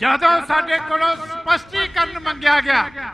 ਜਦੋਂ ਸਾਡੇ ਕੋਲੋਂ ਸਪਸ਼ਟੀਕਰਨ ਮੰਗਿਆ ਗਿਆ,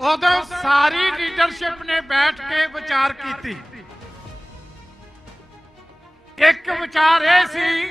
ਉਦੋਂ ਸਾਰੀ ਲੀਡਰਸ਼ਿਪ ਨੇ ਬੈਠ ਕੇ ਵਿਚਾਰ ਕੀਤੀ। ਇੱਕ ਵਿਚਾਰ ਇਹ ਸੀ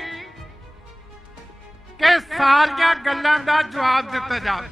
ਕਿ ਸਾਰੀਆਂ ਗੱਲਾਂ ਦਾ ਜਵਾਬ ਦਿੱਤਾ ਜਾਵੇ।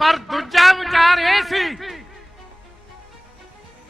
ਪਰ ਦੂਜਾ ਵਿਚਾਰ ਇਹ ਸੀ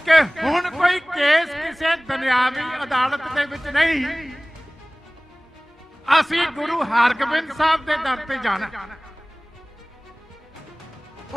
ਕਿ ਹੁਣ ਕੋਈ ਕੇਸ ਕਿਸੇ ਦੁਨਿਆਵੀ ਅਦਾਲਤ ਦੇ ਵਿੱਚ ਨਹੀਂ ਅਸੀਂ ਗੁਰੂ ਹਰਗੋਬਿੰਦ ਸਾਹਿਬ ਦੇ ਦਰ ਤੇ ਜਾਣਾ।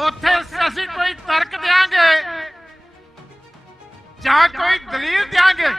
ਉੱਥੇ ਅਸੀਂ ਕੋਈ ਤਰਕ ਦੇਾਂਗੇ ਜਾਂ ਕੋਈ ਦਲੀਲ ਦੇਾਂਗੇ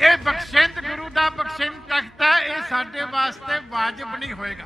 ਇਹ ਬਖਸ਼ਿੰਦ ਗੁਰੂ ਦਾ ਬਖਸ਼ਿੰਦ ਤਖਤ ਹੈ, ਇਹ ਸਾਡੇ ਵਾਸਤੇ ਵਾਜਬ ਨਹੀਂ ਹੋਏਗਾ।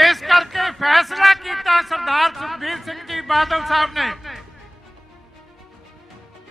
ਇਸ ਕਰਕੇ ਫੈਸਲਾ ਕੀਤਾ ਸਰਦਾਰ ਸੁਖਬੀਰ ਸਿੰਘ ਜੀ ਬਾਦਲ ਸਾਹਿਬ ਨੇ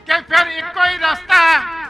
ਕਿ ਫਿਰ ਇੱਕੋ ਹੀ ਰਸਤਾ ਹੈ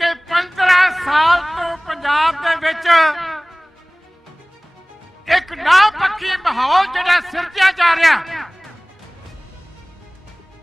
ਕਿ 15 ਸਾਲ ਤੋਂ ਪੰਜਾਬ ਦੇ ਵਿੱਚ ਇੱਕ ਨਾ ਪੱਕੀ ਮਾਹੌਲ ਜਿਹੜਾ ਸਿਰਜਿਆ ਜਾ ਰਿਹਾ।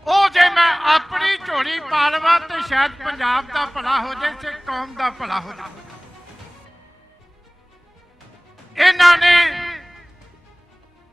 ਉਹ ਜੇ ਮੈਂ ਆਪਣੀ ਝੋਲੀ ਪਾ ਲਵਾਂ ਤੇ ਸ਼ਾਇਦ ਪੰਜਾਬ ਦਾ ਭਲਾ ਹੋ ਜਾਏ ਤੇ ਕੌਮ ਦਾ ਭਲਾ ਹੋ ਜਾਏ ਇਹਨਾਂ ਨੇ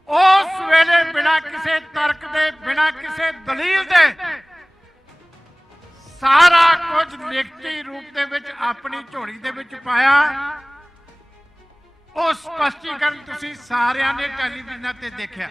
ਉਸ ਵੇਲੇ ਬਿਨਾਂ ਕਿਸੇ ਤਰਕ ਦੇ, ਬਿਨਾਂ ਕਿਸੇ ਦਲੀਲ ਦੇ ਸਾਰਾ ਕੁਝ ਲਿਖਤੀ ਰੂਪ ਦੇ ਵਿੱਚ ਆਪਣੀ ਝੋਲੀ ਦੇ ਵਿੱਚ ਪਾਇਆ। ਉਹ ਸਪਸ਼ਟੀਕਰਨ ਤੁਸੀਂ ਸਾਰਿਆਂ ਨੇ ਟੈਲੀਵਿਜ਼ਨਾਂ ਤੇ ਦੇਖਿਆ।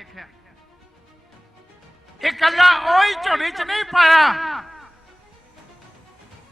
ਇਹ ਕੱਲਾ ਉਹੀ ਝੋਲੀ 'ਚ ਨਹੀਂ ਪਾਇਆ।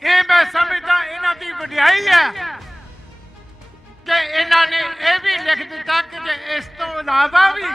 ਇਹ ਮੈਂ ਸਮਝਦਾ ਇਹਨਾਂ ਦੀ ਵਡਿਆਈ ਹੈ ਕਿ ਇਹਨਾਂ ਨੇ ਇਹ ਵੀ ਲਿਖ ਦਿੱਤਾ ਕਿ ਜੇ ਇਸ ਤੋਂ ਇਲਾਵਾ ਵੀ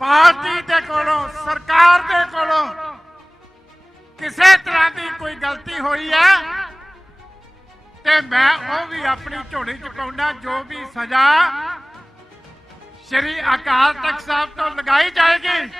ਪਾਰਟੀ ਦੇ ਕੋਲੋਂ, ਸਰਕਾਰ ਦੇ ਕੋਲੋਂ ਕਿਸੇ ਤਰ੍ਹਾਂ ਦੀ ਕੋਈ ਗਲਤੀ ਹੋਈ ਹੈ ਤੇ ਮੈਂ ਉਹ ਵੀ ਆਪਣੀ ਝੋਲੀ ਚ ਪਾਉਣਾ ਜੋ ਵੀ ਸਜ਼ਾ ਸ਼੍ਰੀ ਅਕਾਲ ਤਖਤ ਸਾਹਿਬ ਤੋਂ ਲਗਾਈ ਜਾਏਗੀ,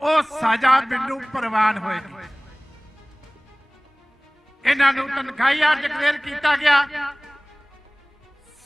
ਉਹ ਸਜ਼ਾ ਮੈਨੂੰ ਪ੍ਰਵਾਨ ਹੋਏਗੀ। ਇਹਨਾਂ ਨੂੰ ਤਨਖਾਹੀਆ ਡਿਕਲੇਅਰ ਕੀਤਾ ਗਿਆ,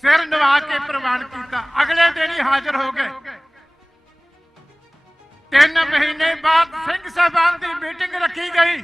ਸਿਰ ਨਵਾ ਕੇ ਪ੍ਰਵਾਨ ਕੀਤਾ। ਅਗਲੇ ਦਿਨ ਹੀ ਹਾਜ਼ਰ ਹੋ ਗਏ। ਤਿੰਨ ਮਹੀਨੇ ਬਾਅਦ ਸਿੰਘ ਸਾਹਿਬਾਨ ਦੀ ਮੀਟਿੰਗ ਰੱਖੀ ਗਈ।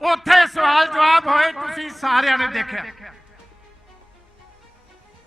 ਉੱਥੇ ਸਵਾਲ ਜਵਾਬ ਹੋਏ, ਤੁਸੀਂ ਸਾਰਿਆਂ ਨੇ ਦੇਖਿਆ।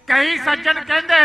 ਕਈ ਸੱਜਣ ਕਹਿੰਦੇ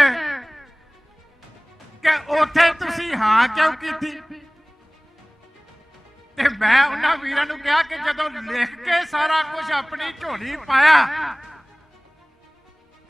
ਕਿ ਉੱਥੇ ਤੁਸੀਂ ਹਾਂ ਕਿਉਂ ਕੀਤੀ? ਤੇ ਮੈਂ ਉਹਨਾਂ ਵੀਰਾਂ ਨੂੰ ਕਿਹਾ ਕਿ ਜਦੋਂ ਲਿਖ ਕੇ ਸਾਰਾ ਕੁਝ ਆਪਣੀ ਝੋਲੀ ਪਾਇਆ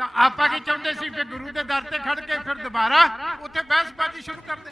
ਤਾਂ ਆਪਾਂ ਕੀ ਚਾਹੁੰਦੇ ਸੀ ਕਿ ਗੁਰੂ ਦੇ ਦਰ ਤੇ ਖੜ ਕੇ ਫਿਰ ਦੁਬਾਰਾ ਉੱਥੇ ਬਹਿਸਬਾਜ਼ੀ ਸ਼ੁਰੂ ਕਰ ਦੇ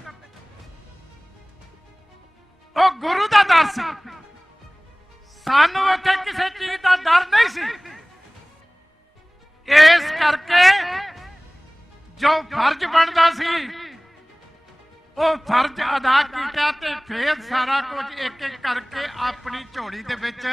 ਉਹ ਗੁਰੂ ਦਾ ਦਰ ਸੀ। ਸਾਨੂੰ ਉੱਥੇ ਕਿਸੇ ਚੀਜ਼ ਦਾ ਡਰ ਨਹੀਂ ਸੀ। ਇਸ ਕਰਕੇ ਜੋ ਫਰਜ਼ ਬਣਦਾ ਸੀ, ਉਹ ਫਰਜ਼ ਅਦਾ ਕੀਤਾ ਤੇ ਫੇਰ ਸਾਰਾ ਕੁਝ ਇੱਕ ਇੱਕ ਕਰਕੇ ਆਪਣੀ ਝੋਲੀ ਦੇ ਵਿੱਚ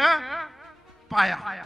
ਪਾਇਆ।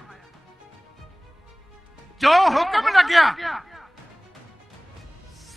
ਜੋ ਹੁਕਮ ਲੱਗਿਆ,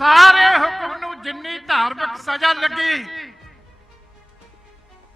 ਸਾਰੇ ਹੁਕਮ ਨੂੰ ਜਿੰਨੀ ਧਾਰਮਿਕ ਸਜ਼ਾ ਲੱਗੀ,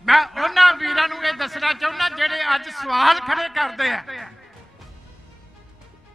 ਮੈਂ ਉਹਨਾਂ ਵੀਰਾਂ ਨੂੰ ਇਹ ਦੱਸਣਾ ਚਾਹੁੰਦਾ ਜਿਹੜੇ ਅੱਜ ਸਵਾਲ ਖੜੇ ਕਰਦੇ ਆ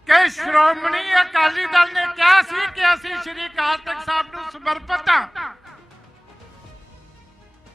ਕਿ ਸ਼੍ਰੋਮਣੀ ਅਕਾਲੀ ਦਲ ਨੇ ਕਿਹਾ ਸੀ ਕਿ ਅਸੀਂ ਸ਼੍ਰੀ ਅਕਾਲ ਤਖਤ ਸਾਹਿਬ ਨੂੰ ਸਮਰਪਿਤ ਹਾਂ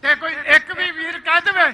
ਤੇ ਕੋਈ ਇੱਕ ਵੀ ਵੀਰ ਕਹਿ ਦੇਵੇ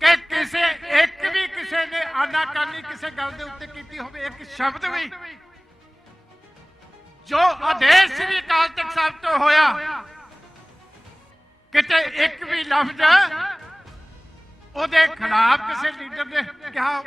ਕਿ ਕਿਸੇ ਇੱਕ ਵੀ ਕਿਸੇ ਨੇ ਆਨਾਕਾਨੀ ਕਿਸੇ ਗੱਲ ਦੇ ਉੱਤੇ ਕੀਤੀ ਹੋਵੇ, ਇੱਕ ਸ਼ਬਦ ਵੀ। ਜੋ ਆਦੇਸ਼ ਸ੍ਰੀ ਅਕਾਲ ਤਖਤ ਸਾਹਿਬ ਤੋਂ ਹੋਇਆ, ਕਿਤੇ ਇੱਕ ਵੀ ਲਫ਼ਜ਼ ਉਹਦੇ ਖਿਲਾਫ ਕਿਸੇ ਲੀਡਰ ਨੇ ਕਿਹਾ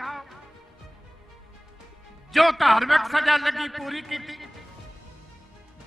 ਜੋ ਧਾਰਮਿਕ ਸਜ਼ਾ ਲੱਗੀ ਪੂਰੀ ਕੀਤੀ,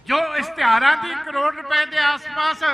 ਜੋ ਇਸ਼ਤਿਹਾਰਾਂ ਦੀ ਕਰੋੜ ਰੁਪਏ ਦੇ ਆਸ-ਪਾਸ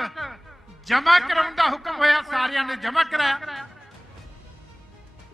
ਜਮ੍ਹਾਂ ਕਰਾਉਣ ਦਾ ਹੁਕਮ ਹੋਇਆ, ਸਾਰਿਆਂ ਨੇ ਜਮ੍ਹਾਂ ਕਰਾਇਆ।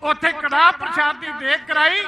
ਉੱਥੇ ਕੜਾਹ ਪ੍ਰਸ਼ਾਦ ਦੀ ਦੇਖ ਕਰਾਈ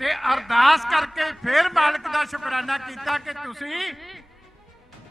ਤੇ ਅਰਦਾਸ ਕਰਕੇ ਫੇਰ ਮਾਲਕ ਦਾ ਸ਼ੁਕਰਾਨਾ ਕੀਤਾ ਕਿ ਤੁਸੀਂ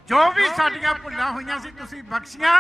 ਜੋ ਵੀ ਸਾਡੀਆਂ ਭੁੱਲਾਂ ਹੋਈਆਂ ਸੀ, ਤੁਸੀਂ ਬਖਸ਼ੀਆਂ।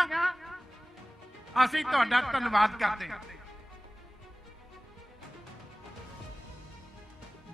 ਅਸੀਂ ਤੁਹਾਡਾ ਧੰਨਵਾਦ ਕਰਦੇ ਹਾਂ।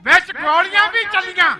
ਵਿੱਚ ਗੋਲੀਆਂ ਵੀ ਚੱਲੀਆਂ।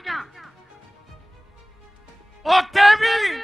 ਉੱਥੇ ਵੀ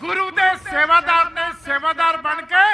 ਗੁਰੂ ਦੇ ਸੇਵਾਦਾਰ ਨੇ ਸੇਵਾਦਾਰ ਬਣ ਕੇ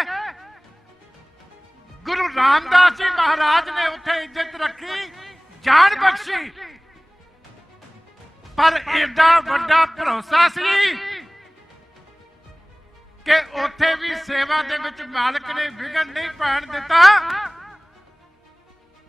ਗੁਰੂ ਰਾਮਦਾਸ ਜੀ ਮਹਾਰਾਜ ਨੇ ਉੱਥੇ ਇੱਜ਼ਤ ਰੱਖੀ, ਜਾਨ ਬਖਸ਼ੀ। ਪਰ ਐਡਾ ਵੱਡਾ ਭਰੋਸਾ ਸੀ ਕਿ ਉੱਥੇ ਵੀ ਸੇਵਾ ਦੇ ਵਿੱਚ ਮਾਲਕ ਨੇ ਵਿਘਨ ਨਹੀਂ ਪੈਣ ਦਿੱਤਾ।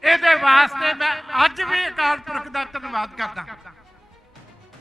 ਇਹਦੇ ਵਾਸਤੇ ਮੈਂ ਅੱਜ ਵੀ ਅਕਾਲ ਪੁਰਖ ਦਾ ਧੰਨਵਾਦ ਕਰਦਾ।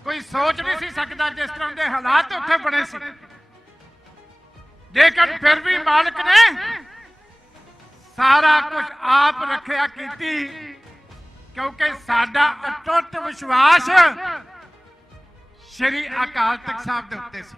ਕੋਈ ਸੋਚ ਨਹੀਂ ਸੀ ਸਕਦਾ ਜਿਸ ਤਰ੍ਹਾਂ ਦੇ ਹਾਲਾਤ ਉੱਥੇ ਬਣੇ ਸੀ। ਲੇਕਿਨ ਫਿਰ ਵੀ ਮਾਲਕ ਨੇ ਸਾਰਾ ਕੁਝ ਆਪ ਰੱਖਿਆ ਕੀਤੀ, ਕਿਉਂਕਿ ਸਾਡਾ ਅਟੁੱਟ ਵਿਸ਼ਵਾਸ ਸ਼੍ਰੀ ਅਕਾਲ ਤਖਤ ਸਾਹਿਬ ਦੇ ਉੱਤੇ ਸੀ।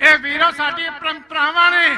ਇਹ ਵੀਰੋ ਸਾਡੀ ਪਰੰਪਰਾਵਾਂ ਨੇ।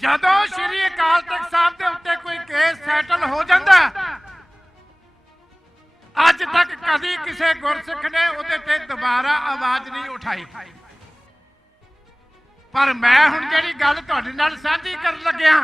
ਜਦੋਂ ਸ਼੍ਰੀ ਅਕਾਲ ਤਖਤ ਸਾਹਿਬ ਦੇ ਉੱਤੇ ਕੋਈ ਕੇਸ ਸੈਟਲ ਹੋ ਜਾਂਦਾ, ਅੱਜ ਤੱਕ ਕਦੀ ਕਿਸੇ ਗੁਰਸਿੱਖ ਨੇ ਉਹਦੇ ਤੇ ਦੁਬਾਰਾ ਆਵਾਜ਼ ਨਹੀਂ ਉਠਾਈ। ਪਰ ਮੈਂ ਹੁਣ ਜਿਹੜੀ ਗੱਲ ਤੁਹਾਡੇ ਨਾਲ ਸਾਂਝੀ ਕਰਨ ਲੱਗਿਆ,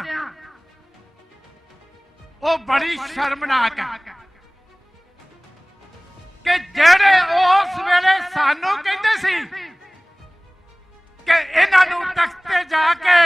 ਉਹ ਬੜੀ ਸ਼ਰਮਨਾਕ ਹੈ ਕਿ ਜਿਹੜੇ ਉਸ ਵੇਲੇ ਸਾਨੂੰ ਕਹਿੰਦੇ ਸੀ ਕਿ ਇਹਨਾਂ ਨੂੰ ਤਖਤ ਤੇ ਜਾ ਕੇ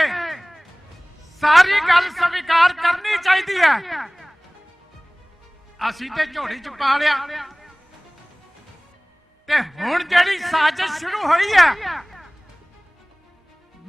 ਸਾਰੀ ਗੱਲ ਸਵੀਕਾਰ ਕਰਨੀ ਚਾਹੀਦੀ ਹੈ। ਅਸੀਂ ਤੇ ਝੋੜੀ ਚ ਪਾ ਲਿਆ। ਤੇ ਹੁਣ ਜਿਹੜੀ ਸਾਜ਼ਿਸ਼ ਸ਼ੁਰੂ ਹੋਈ ਹੈ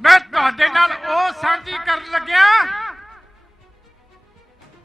ਮੈਂ ਤੁਹਾਡੇ ਨਾਲ ਉਹ ਸਾਂਝੀ ਕਰਨ ਲੱਗਿਆ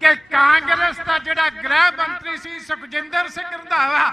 ਕਿ ਕਾਂਗਰਸ ਦਾ ਜਿਹੜਾ ਗ੍ਰਹਿ ਮੰਤਰੀ ਸੀ ਸੁਖਜਿੰਦਰ ਸਿੰਘ ਰੰਧਾਵਾ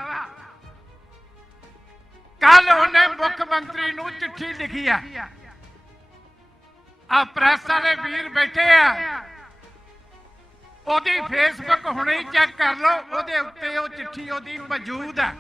ਕੱਲ ਉਹਨੇ ਮੁੱਖ ਮੰਤਰੀ ਨੂੰ ਚਿੱਠੀ ਲਿਖੀ ਆ। ਆ ਪ੍ਰੈਸ ਵਾਲੇ ਵੀਰ ਬੈਠੇ ਆ। ਉਹਦੀ ਫੇਸਬੁੱਕ ਹੁਣੇ ਹੀ ਚੈੱਕ ਕਰ ਲਓ, ਉਹਦੇ ਉੱਤੇ ਉਹ ਚਿੱਠੀ ਉਹਦੀ ਮੌਜੂਦ ਹੈ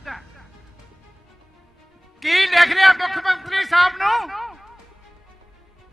ਕੀ ਲਿਖ ਰਿਹਾ ਮੁੱਖ ਮੰਤਰੀ ਸਾਹਿਬ ਨੂੰ?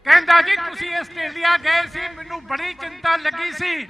ਕਹਿੰਦਾ ਜੀ, ਤੁਸੀਂ ਆਸਟ੍ਰੇਲੀਆ ਗਏ ਸੀ, ਮੈਨੂੰ ਬੜੀ ਚਿੰਤਾ ਲੱਗੀ ਸੀ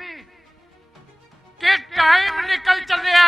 ਕਿ ਟਾਈਮ ਨਿਕਲ ਚੱਲਿਆ।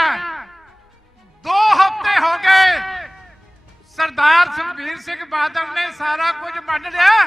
ਦੋ ਹਫ਼ਤੇ ਹੋ ਗਏ। ਸਰਦਾਰ ਸੁਖਬੀਰ ਸਿੰਘ ਬਾਦਲ ਨੇ ਸਾਰਾ ਕੁਝ ਮੰਨ ਲਿਆ।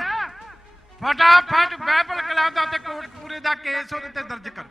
ਫਟਾਫਟ ਬਾਈਬਲ ਕਲਾਂ ਦਾ ਤੇ ਕੋਟਕਪੂਰੇ ਦਾ ਕੇਸ ਉਹਦੇ ਤੇ ਦਰਜ ਕਰ।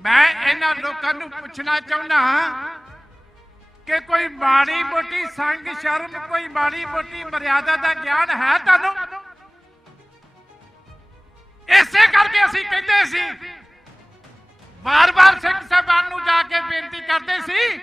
ਮੈਂ ਇਹਨਾਂ ਲੋਕਾਂ ਨੂੰ ਪੁੱਛਣਾ ਚਾਹੁੰਦਾ ਕਿ ਕੋਈ ਮਾੜੀ ਮੋਟੀ ਸੰਗ ਸ਼ਰਮ, ਕੋਈ ਮਾੜੀ ਮੋਟੀ ਮਰਿਆਦਾ ਦਾ ਗਿਆਨ ਹੈ ਤੁਹਾਨੂੰ? ਇਸੇ ਕਰਕੇ ਅਸੀਂ ਕਹਿੰਦੇ ਸੀ ਵਾਰ ਵਾਰ ਸਿੰਘ ਸਾਹਿਬਾਨ ਨੂੰ ਜਾ ਕੇ ਬੇਨਤੀ ਕਰਦੇ ਸੀ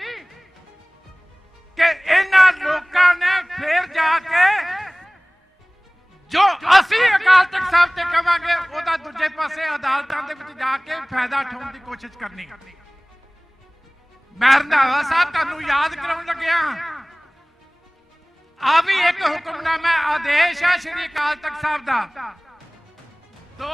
ਕਿ ਇਹਨਾਂ ਲੋਕਾਂ ਨੇ ਫੇਰ ਜਾ ਕੇ ਜੋ ਅਸੀਂ ਅਕਾਲ ਤਖਤ ਸਾਹਿਬ ਤੇ ਕਵਾਂਗੇ, ਉਹਦਾ ਦੂਜੇ ਪਾਸੇ ਅਦਾਲਤਾਂ ਦੇ ਵਿੱਚ ਜਾ ਕੇ ਫਾਇਦਾ ਉਠਾਉਣ ਦੀ ਕੋਸ਼ਿਸ਼ ਕਰਨੀ। ਮੈਂ ਰੰਧਾਵਾ ਸਾਹਿਬ ਤੁਹਾਨੂੰ ਯਾਦ ਕਰਾਉਣ ਲੱਗਿਆ। ਆ ਵੀ ਇੱਕ ਹੁਕਮਨਾਮਾ, ਆਦੇਸ਼ ਹੈ ਸ੍ਰੀ ਅਕਾਲ ਤਖਤ ਸਾਹਿਬ ਦਾ। ਦੋ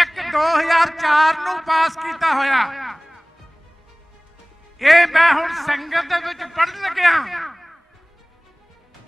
1 2004 ਨੂੰ ਪਾਸ ਕੀਤਾ ਹੋਇਆ। ਇਹ ਮੈਂ ਹੁਣ ਸੰਗਤ ਦੇ ਵਿੱਚ ਪੜ੍ਹਨ ਲੱਗਿਆ।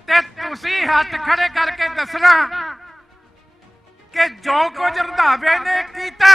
ਤੇ ਤੁਸੀਂ ਹੱਥ ਖੜੇ ਕਰਕੇ ਦੱਸਣਾ ਕਿ ਜੋ ਕੁਝ ਰੰਧਾਵੇ ਨੇ ਕੀਤਾ,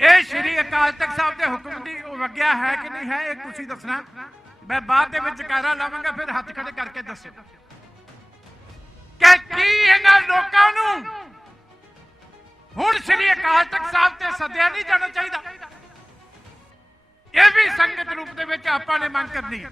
ਇਹ ਸ਼੍ਰੀ ਅਕਾਲ ਤਖਤ ਸਾਹਿਬ ਦੇ ਹੁਕਮ ਦੀ ਉਲੰਘਿਆ ਹੈ ਕਿ ਨਹੀਂ ਹੈ, ਇਹ ਤੁਸੀਂ ਦੱਸਣਾ। ਮੈਂ ਬਾਅਦ ਦੇ ਵਿੱਚ ਕਾਰਾ ਲਾਵਾਂਗਾ, ਫਿਰ ਹੱਥ ਖੜੇ ਕਰਕੇ ਦੱਸਿਓ। ਕਿ ਕੀ ਇਹਨਾਂ ਲੋਕਾਂ ਨੂੰ ਹੁਣ ਸ਼੍ਰੀ ਅਕਾਲ ਤਖਤ ਸਾਹਿਬ ਤੇ ਸੱਦਿਆ ਨਹੀਂ ਜਾਣਾ ਚਾਹੀਦਾ? ਇਹ ਵੀ ਸੰਗਤ ਰੂਪ ਦੇ ਵਿੱਚ ਆਪਾਂ ਨੇ ਮੰਗ ਕਰਨੀ ਹੈ।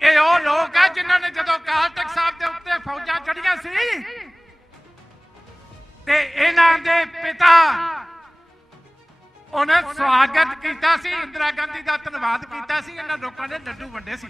ਇਹ ਉਹ ਲੋਕ ਆ ਜਿਨ੍ਹਾਂ ਨੇ ਜਦੋਂ ਅਕਾਲ ਤਖਤ ਸਾਹਿਬ ਦੇ ਉੱਤੇ ਫੌਜਾਂ ਚੜੀਆਂ ਸੀ, ਤੇ ਇਹਨਾਂ ਦੇ ਪਿਤਾ ਉਹਨੇ ਸਵਾਗਤ ਕੀਤਾ ਸੀ, ਇੰਦਰਾ ਗਾਂਧੀ ਦਾ ਧੰਨਵਾਦ ਕੀਤਾ ਸੀ, ਇਹਨਾਂ ਲੋਕਾਂ ਦੇ ਲੱਡੂ ਵੰਡੇ ਸੀ।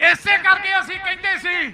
ਇਸੇ ਕਰਕੇ ਅਸੀਂ ਕਹਿੰਦੇ ਸੀ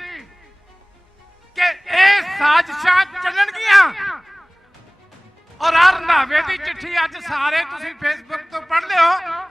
ਕਿ ਇਹ ਸਾਜ਼ਿਸ਼ਾਂ ਚੱਲਣਗੀਆਂ। ਔਰ ਆ ਰੰਧਾਵੇ ਦੀ ਚਿੱਠੀ ਅੱਜ ਸਾਰੇ ਤੁਸੀਂ ਫੇਸਬੁੱਕ ਤੋਂ ਪੜ੍ਹਦੇ ਹੋ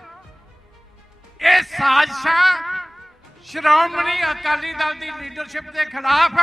ਇਹ ਸਾਜ਼ਿਸ਼ਾਂ ਸ਼੍ਰੋਮਣੀ ਅਕਾਲੀ ਦਲ ਦੀ ਲੀਡਰਸ਼ਿਪ ਦੇ ਖਿਲਾਫ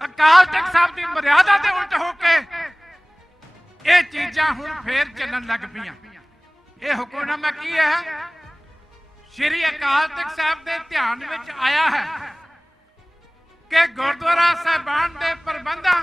ਅਕਾਲ ਤਖਤ ਸਾਹਿਬ ਦੀ ਮਰਿਆਦਾ ਦੇ ਉਲਟ ਹੋ ਕੇ ਇਹ ਚੀਜ਼ਾਂ ਹੁਣ ਫੇਰ ਚੱਲਣ ਲੱਗ ਪਈਆਂ। ਇਹ ਹੁਕਮਨਾਮਾ ਕੀ ਹੈ? ਸ਼੍ਰੀ ਅਕਾਲ ਤਖਤ ਸਾਹਿਬ ਦੇ ਧਿਆਨ ਵਿੱਚ ਆਇਆ ਹੈ ਕਿ ਗੁਰਦੁਆਰਾ ਸਾਹਿਬਾਨ ਦੇ ਪ੍ਰਬੰਧਾਂ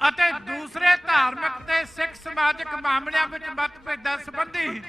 ਅਤੇ ਦੂਸਰੇ ਧਾਰਮਿਕ ਤੇ ਸਿੱਖ ਸਮਾਜਿਕ ਮਾਮਲਿਆਂ ਵਿੱਚ ਮਤਭੇਦਾਂ ਸੰਬੰਧੀ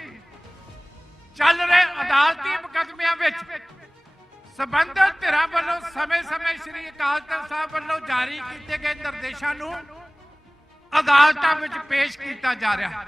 ਚੱਲ ਰਹੇ ਅਦਾਲਤੀ ਮੁਕੱਦਮਿਆਂ ਵਿੱਚ ਸਬੰਧਤ ਧਿਰਾਂ ਵੱਲੋਂ ਸਮੇਂ-ਸਮੇਂ ਸ੍ਰੀ ਅਕਾਲ ਤਖਤ ਸਾਹਿਬ ਵੱਲੋਂ ਜਾਰੀ ਕੀਤੇ ਗਏ ਨਿਰਦੇਸ਼ਾਂ ਨੂੰ ਅਦਾਲਤਾਂ ਵਿੱਚ ਪੇਸ਼ ਕੀਤਾ ਜਾ ਰਿਹਾ।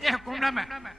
ਇਹ ਹੁਕਮਨਾਮਾ ਹੈ।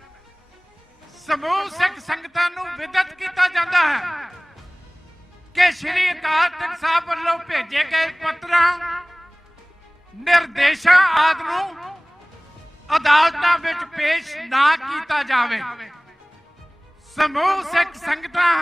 ਸਮੂਹ ਸਿੱਖ ਸੰਗਤਾਂ ਨੂੰ ਵਿਦਤ ਕੀਤਾ ਜਾਂਦਾ ਹੈ ਕਿ ਸ੍ਰੀ ਅਕਾਲ ਤਖਤ ਸਾਹਿਬ ਵੱਲੋਂ ਭੇਜੇ ਗਏ ਪੱਤਰਾਂ, ਨਿਰਦੇਸ਼ਾਂ ਆਦਿ ਨੂੰ ਅਦਾਲਤਾਂ ਵਿੱਚ ਪੇਸ਼ ਨਾ ਕੀਤਾ ਜਾਵੇ। ਸਮੂਹ ਸਿੱਖ ਸੰਗਤਾਂ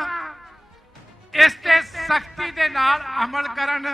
ਇਸ ਤੇ ਸਖਤੀ ਦੇ ਨਾਲ ਅਮਲ ਕਰਨ।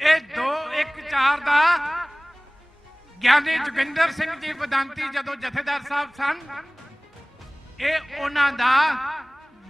ਇਹ 214 ਦਾ ਗਿਆਨੀ ਜੋਗਿੰਦਰ ਸਿੰਘ ਜੀ ਵਿਦੰਤੀ ਜਦੋਂ ਜਥੇਦਾਰ ਸਾਹਿਬ ਸਨ, ਇਹ ਉਹਨਾਂ ਦਾ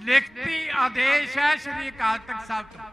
ਲਿਖਤੀ ਆਦੇਸ਼ ਹੈ ਸ੍ਰੀ ਅਕਾਲ ਤਖਤ ਸਾਹਿਬ ਤੋਂ।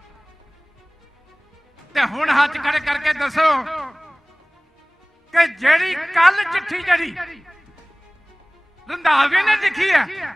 ਤੇ ਹੁਣ ਹੱਥ ਖੜੇ ਕਰਕੇ ਦੱਸੋ ਕਿ ਜਿਹੜੀ ਕੱਲ ਚਿੱਠੀ ਜਿਹੜੀ ਰੰਧਾਵੇ ਨੇ ਲਿਖੀ ਹੈ,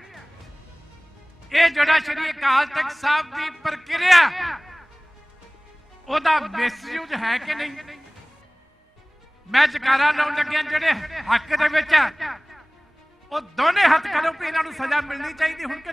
ਇਹ ਜਿਹੜਾ ਸ੍ਰੀ ਅਕਾਲ ਤਖਤ ਸਾਹਿਬ ਦੀ ਪ੍ਰਕਿਰਿਆ, ਉਹਦਾ ਮਿਸਯੂਜ ਹੈ ਕਿ ਨਹੀਂ? ਮੈਂ ਜਕਾਰਾ ਲਾਉਣ ਲੱਗਿਆ ਜਿਹੜੇ ਹੱਕ ਦੇ ਵਿੱਚ ਆ, ਉਹ ਦੋਨੇ ਹੱਥ ਕਰੋ ਕਿ ਇਹਨਾਂ ਨੂੰ ਸਜ਼ਾ ਮਿਲਣੀ ਚਾਹੀਦੀ, ਹੁਣ ਕਿ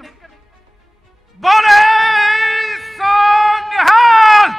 ਬੋਲੇ ਸੋ ਨਿਹਾਲ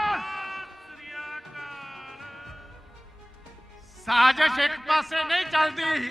ਸਾਜ਼ਿਸ਼ ਇੱਕ ਪਾਸੇ ਨਹੀਂ ਚੱਲਦੀ।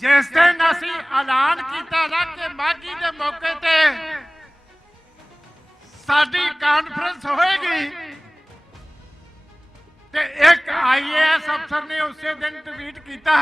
ਜਿਸ ਦਿਨ ਅਸੀਂ ਐਲਾਨ ਕੀਤਾ ਨਾ ਕਿ ਮਾਗੀ ਦੇ ਮੌਕੇ ਤੇ ਸਾਡੀ ਕਾਨਫਰੰਸ ਹੋਏਗੀ ਤੇ ਇੱਕ ਆਈਏਐਸ ਅਫਸਰ ਨੇ ਉਸੇ ਦਿਨ ਟਵੀਟ ਕੀਤਾ।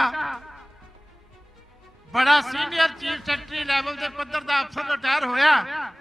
ਬੜਾ ਸੀਨੀਅਰ ਚੀਫ ਸੈਕਟਰੀ ਲੈਵਲ ਦੇ ਪੱਧਰ ਦਾ ਅਫਸਰ ਰਿਟਾਇਰ ਹੋਇਆ।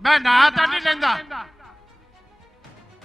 ਮੈਂ ਨਾਂ ਤਾਂ ਨਹੀਂ ਲੈਂਦਾ।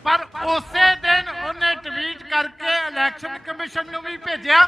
ਪਰ ਉਸੇ ਦਿਨ ਉਹਨੇ ਟਵੀਟ ਕਰਕੇ ਇਲੈਕਸ਼ਨ ਕਮਿਸ਼ਨ ਨੂੰ ਵੀ ਭੇਜਿਆ।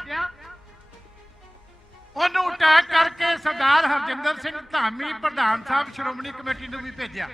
ਉਹਨੂੰ ਅਟੈਕ ਕਰਕੇ ਸਰਦਾਰ ਹਰਜਿੰਦਰ ਸਿੰਘ ਧਾਮੀ, ਪ੍ਰਧਾਨ ਸਾਹਿਬ, ਸ਼੍ਰੋਮਣੀ ਕਮੇਟੀ ਨੂੰ ਵੀ ਭੇਜਿਆ।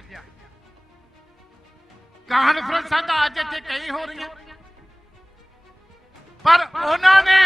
ਕਾਨਫਰੰਸਾਂ ਤਾਂ ਅੱਜ ਇੱਥੇ ਕਈ ਹੋ ਰਹੀਆਂ। ਪਰ ਉਹਨਾਂ ਨੇ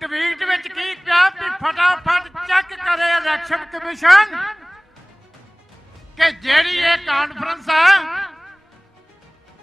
ਟਵੀਟ ਵਿੱਚ ਕੀ ਕਿਹਾ ਵੀ ਫਟਾਫਟ ਚੈੱਕ ਕਰੇ ਇਲੈਕਸ਼ਨ ਕਮਿਸ਼ਨ ਕਿ ਜਿਹੜੀ ਇਹ ਕਾਨਫਰੰਸ ਆ,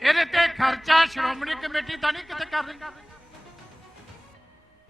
ਇਹਦੇ ਤੇ ਖਰਚਾ ਸ਼੍ਰੋਮਣੀ ਕਮੇਟੀ ਤਾਂ ਨਹੀਂ ਕਿਤੇ ਕਰ ਰਹੀ।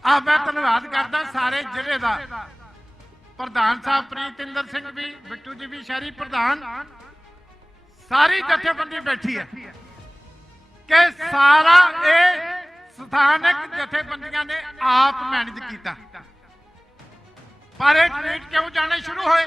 ਆ ਮੈਂ ਧੰਨਵਾਦ ਕਰਦਾ ਸਾਰੇ ਜ਼ਿਲ੍ਹੇ ਦਾ। ਪ੍ਰਧਾਨ ਸਾਹਿਬ ਪ੍ਰੀਤਿੰਦਰ ਸਿੰਘ ਵੀ, ਬਿੱਟੂ ਜੀ ਵੀ, ਸ਼ਹਿਰੀ ਪ੍ਰਧਾਨ। ਸਾਰੀ ਜਥੇਬੰਦੀ ਬੈਠੀ ਹੈ ਕਿ ਸਾਰਾ ਇਹ ਸਥਾਨਕ ਜਥੇਬੰਦੀਆਂ ਨੇ ਆਪ ਮੈਨੇਜ ਕੀਤਾ। ਪਰ ਇਹ ਟਵੀਟ ਕਿਉਂ ਜਾਣੇ ਸ਼ੁਰੂ ਹੋਏ?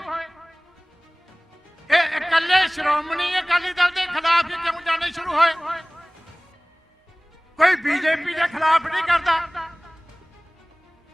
ਇਹ ਇਕੱਲੇ ਸ਼੍ਰੋਮਣੀ ਅਕਾਲੀ ਦਲ ਦੇ ਖਿਲਾਫ ਹੀ ਕਿਉਂ ਜਾਣੇ ਸ਼ੁਰੂ ਹੋਏ? ਕੋਈ ਬੀਜੇਪੀ ਦੇ ਖਿਲਾਫ ਨਹੀਂ ਕਰਦਾ।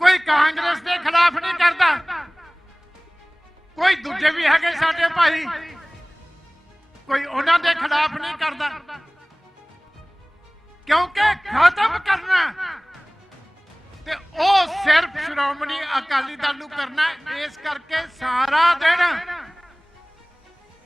ਕੋਈ ਕਾਂਗਰਸ ਦੇ ਖਿਲਾਫ ਨਹੀਂ ਕਰਦਾ। ਕੋਈ ਦੂਜੇ ਵੀ ਹੈਗੇ ਸਾਡੇ ਭਾਈ। ਕੋਈ ਉਹਨਾਂ ਦੇ ਖਿਲਾਫ ਨਹੀਂ ਕਰਦਾ। ਕਿਉਂਕਿ ਖਤਮ ਕਰਨਾ ਤੇ ਉਹ ਸਿਰਫ ਸ਼੍ਰੋਮਣੀ ਅਕਾਲੀ ਦਲ ਨੂੰ ਕਰਨਾ ਇਸ ਕਰਕੇ ਸਾਰਾ ਦਿਨ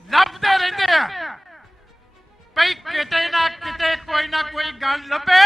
ਲੱਭਦੇ ਰਹਿੰਦੇ ਆ। ਭਈ ਕਿਤੇ ਨਾ ਕਿਤੇ ਕੋਈ ਨਾ ਕੋਈ ਗੱਲ ਲੱਭੇ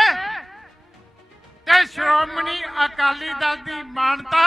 ਤੇ ਸ਼੍ਰੋਮਣੀ ਅਕਾਲੀ ਦਲ ਦੀ ਮਾਨਤਾ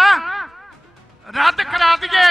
ਰੱਦ ਕਰਾ ਦਈਏ।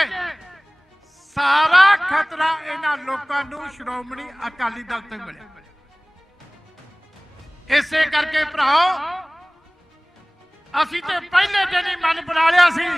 ਸਾਰਾ ਖਤਰਾ ਇਹਨਾਂ ਲੋਕਾਂ ਨੂੰ ਸ਼੍ਰੋਮਣੀ ਅਕਾਲੀ ਦਲ ਤੋਂ ਮਿਲਿਆ। ਇਸੇ ਕਰਕੇ ਭਰਾਓ, ਅਸੀਂ ਤੇ ਪਹਿਲੇ ਦਿਨ ਹੀ ਮਨ ਬਣਾ ਲਿਆ ਸੀ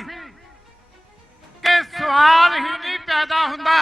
ਕਿ ਸਵਾਲ ਹੀ ਨਹੀਂ ਪੈਦਾ ਹੁੰਦਾ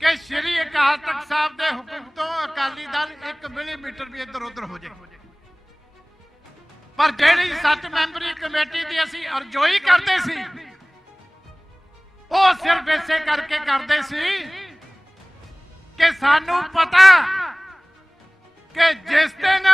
ਕਿ ਸ਼੍ਰੀ ਅਕਾਲ ਤਖਤ ਸਾਹਿਬ ਦੇ ਹੁਕਮ ਤੋਂ ਅਕਾਲੀ ਦਲ 1 ਮਿਲੀਮੀਟਰ ਵੀ ਇੱਧਰ ਉੱਧਰ ਹੋ ਜਾਏ। ਪਰ ਜਿਹੜੀ ਸੱਤ ਮੈਂਬਰੀ ਕਮੇਟੀ ਦੀ ਅਸੀਂ ਅਰਜ਼ੋਈ ਕਰਦੇ ਸੀ ਉਹ ਸਿਰਫ ਇਸੇ ਕਰਕੇ ਕਰਦੇ ਸੀ ਕਿ ਸਾਨੂੰ ਪਤਾ ਕਿ ਜਿਸ ਦਿਨ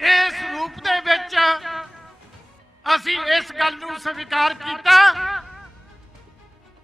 ਇਸ ਰੂਪ ਦੇ ਵਿੱਚ ਅਸੀਂ ਇਸ ਗੱਲ ਨੂੰ ਸਵੀਕਾਰ ਕੀਤਾ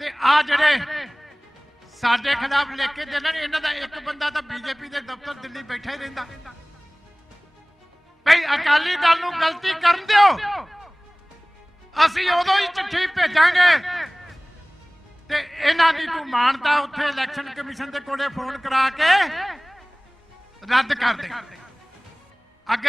ਤੇ ਆ ਜਿਹੜੇ ਸਾਡੇ ਖਿਲਾਫ ਲਿਖ ਕੇ ਦੇਣ ਇਹਨਾਂ ਦਾ ਇੱਕ ਬੰਦਾ ਤਾਂ ਬੀਜੇਪੀ ਦੇ ਦਫ਼ਤਰ ਦਿੱਲੀ ਬੈਠਾ ਹੀ ਰਹਿੰਦਾ। ਭਈ ਅਕਾਲੀ ਦਲ ਨੂੰ ਗਲਤੀ ਕਰਨ ਦਿਓ। ਅਸੀਂ ਉਦੋਂ ਹੀ ਚਿੱਠੀ ਭੇਜਾਂਗੇ ਤੇ ਇਹਨਾਂ ਦੀ ਤੂੰ ਮਾਨਤਾ ਉੱਥੇ ਇਲੈਕਸ਼ਨ ਕਮਿਸ਼ਨ ਦੇ ਕੋਲੇ ਫੋਨ ਕਰਾ ਕੇ ਰੱਦ ਕਰ ਦੇ।